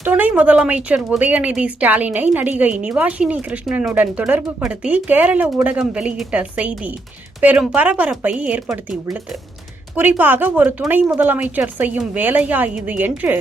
துணை முதலமைச்சர் உதயநிதி ஸ்டாலினை நடிகை நிவாஷினி கிருஷ்ணனுடன் தொடர்பு படுத்தி கேரள ஊடகம் வெளியிட்ட செய்தி பெரும் பரபரப்பை ஏற்படுத்தியுள்ளது குறிப்பாக ஒரு துணை முதலமைச்சர் செய்யும் வேலையா இது என்று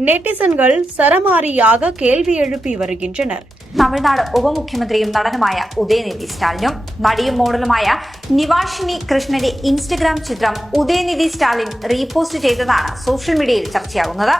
நெட்டிசன்கள் சரமாரியாக கேள்வி எழுப்பி வருகின்றனர் തമിഴ്നാട് ഉപമുഖ്യമന്ത്രിയും നടനുമായ ഉദയനിധി സ്റ്റാലിനും നടിയും മോഡലുമായ നിവാഷിനി കൃഷ്ണന്റെ ഇൻസ്റ്റഗ്രാം ചിത്രം ഉദയനിധി സ്റ്റാലിൻ റീപോസ്റ്റ് ചെയ്തതാണ് സോഷ്യൽ മീഡിയയിൽ ചർച്ചയാകുന്നത്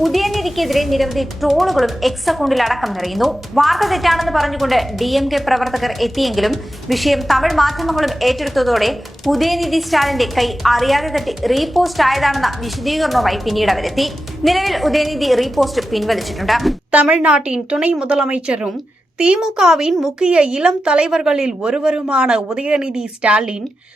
ഉദയനിധിക്കെതിരെ നിരവധി ട്രോളുകളും എക്സ് അക്കൗണ്ടിൽ അടക്കം നിറയുന്നു. വാർത്ത തെറ്റാണെന്ന് പറഞ്ഞുകൊണ്ട് ഡി എം കെ പ്രവർത്തകർ എത്തിയെങ്കിലും വിഷയം തമിഴ് മാധ്യമങ്ങളും ഏറ്റെടുത്തതോടെ ഉദയനിധി സ്റ്റാലിന്റെ കൈ അറിയാതെ തട്ടി റീപോസ്റ്റ് ആയതാണെന്ന വിശദീകരണവുമായി പിന്നീട് അവരെത്തി. നിലവിൽ ഉദയനിധി റീപോസ്റ്റ് പിൻവലിച്ചിട്ടുണ്ട്. തമിഴ്നാട്ടിൻ തുണൈ മുതലമൈച്ചറും திமுகவின் முக்கிய இளம் தலைவர்களில் ஒருவருமான உதயநிதி ஸ்டாலின்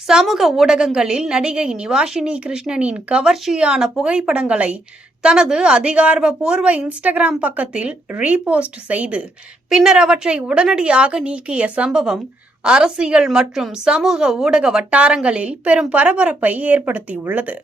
சமூக ஊடகங்களில் நடிகை நிவாஷினி கிருஷ்ணனின் கவர்ச்சியான புகைப்படங்களை தனது அதிகாரப்பூர்வ இன்ஸ்டாகிராம் பக்கத்தில் ரீபோஸ்ட் செய்து பின்னர் அவற்றை உடனடியாக நீக்கிய சம்பவம் அரசியல் மற்றும் சமூக ஊடக வட்டாரங்களில் பெரும் பரபரப்பை ஏற்படுத்தியுள்ளது.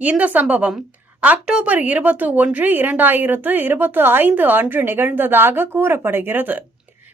இந்த சம்பவம் அக்டோபர் இருபத்தி ஒன்று இரண்டாயிரத்து இருபத்தி ஐந்து அன்று நிகழ்ந்ததாக கூறப்படுகிறது.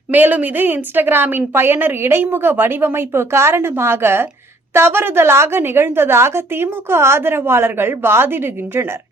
மேலும் இது இன்ஸ்டாகிராமின் பயனர் இடைமுக வடிவமைப்பு காரணமாக தவறுதலாக நிகழ்ந்ததாக திமுக ஆதரவாளர்கள் வாதிடுகின்றனர்.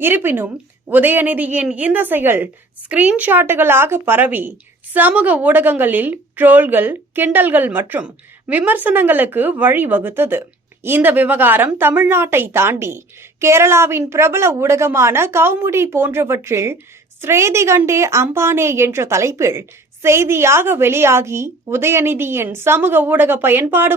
இருப்பினும் உதயநிதியின் இந்த செயல் ஸ்கிரீன்ஷாட்டுகளாக பரவி சமூக ஊடகங்களில் ட்ரோல்கள் கிண்டல்கள் மற்றும் விமர்சனங்களுக்கு வழிவகுத்தது. இந்த விவகாரம் தமிழ்நாட்டை தாண்டி கேரளாவின் பிரபல ஊடகமான கவுமுடி போன்றவற்றில் ஸ்ரேதிகண்டே அம்பானே என்ற தலைப்பில் செய்தியாக வெளியாகி உதயநிதியின் சமூக ஊடக பயன்பாடு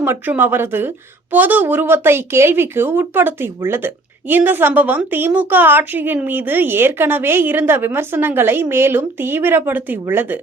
மற்றும் அவரது பொது உருவத்தை கேள்விக்கு உட்படுத்தியுள்ளது. இந்த சம்பவம் திமுக ஆட்சியின் மீது ஏற்கனவே இருந்த விமர்சனங்களை மேலும் தீவிரப்படுத்தியுள்ளது.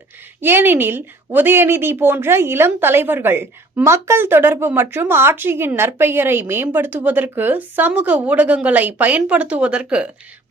ஏனெனில் உதயநிதி போன்ற இளம் தலைவர்கள் மக்கள் தொடர்பு மற்றும் ஆட்சியின் நற்பெயரை மேம்படுத்துவதற்கு சமூக ஊடகங்களை பயன்படுத்துவதற்கு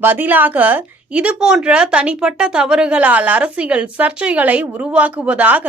பதிலாக இதுபோன்ற தனிப்பட்ட தவறுகளால் அரசியல் சர்ச்சைகளை உருவாக்குவதாக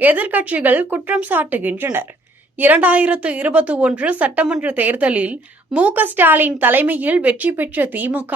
எதிர்க்கட்சிகள் குற்றம் சாட்டுகின்றனர். இரண்டாயிரத்து இருபத்தி ஒன்று சட்டமன்ற தேர்தலில் மு ஸ்டாலின் தலைமையில் வெற்றி பெற்ற திமுக.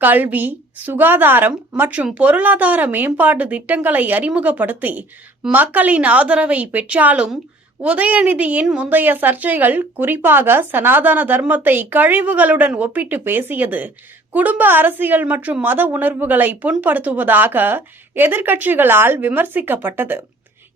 கல்வி சுகாதாரம் மற்றும் பொருளாதார மேம்பாட்டு திட்டங்களை அறிமுகப்படுத்தி மக்களின் ஆதரவை பெற்றாலும் உதயநிதியின் முந்தைய சர்ச்சைகள் குறிப்பாக சனாதன தர்மத்தை கழிவுகளுடன் ஒப்பிட்டு பேசியது குடும்ப அரசியல் மற்றும் மத உணர்வுகளை புண்படுத்துவதாக எதிர்க்கட்சிகளால் விமர்சிக்கப்பட்டது.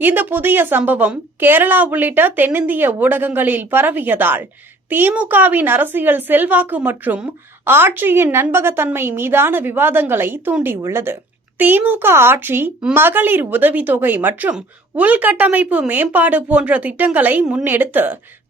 இந்த புதிய சம்பவம் கேரளா உள்ளிட்ட தென்னிந்திய ஊடகங்களில் பரவியதால் திமுகவின் அரசியல் செல்வாக்கு மற்றும் ஆட்சியின் நண்பகத்தன்மை மீதான விவாதங்களை தூண்டியுள்ளது. திமுக ஆட்சி மகளிர் உதவித்தொகை மற்றும் உள்கட்டமைப்பு மேம்பாடு போன்ற திட்டங்களை முன்னெடுத்து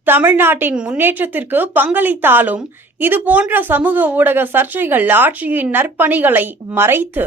தமிழ்நாட்டின் முன்னேற்றத்திற்கு பங்களித்தாலும் இதுபோன்ற சமூக ஊடக சர்ச்சைகள் ஆட்சியின் நற்பணிகளை மறைத்து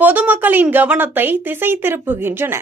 பொதுமக்களின் கவனத்தை திசை திருப்புகின்றன.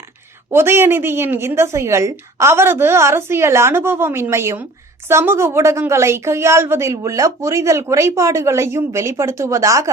உதயநிதியின் இந்த செயல் அவரது அரசியல் அனுபவமின்மையும் சமூக ஊடகங்களை கையாள்வதில் உள்ள புரிதல் குறைபாடுகளையும் வெளிப்படுத்துவதாக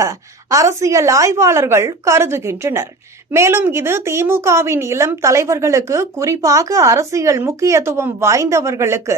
அரசியல் ஆய்வாளர்கள் கருதுகின்றனர். மேலும் இது திமுகவின் இளம் தலைவர்களுக்கு குறிப்பாக அரசியல் முக்கியத்துவம் வாய்ந்தவர்களுக்கு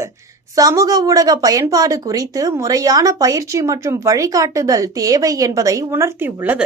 சமூக ஊடக பயன்பாடு குறித்து முறையான பயிற்சி மற்றும் வழிகாட்டுதல் தேவை என்பதை உணர்த்தியுள்ளது.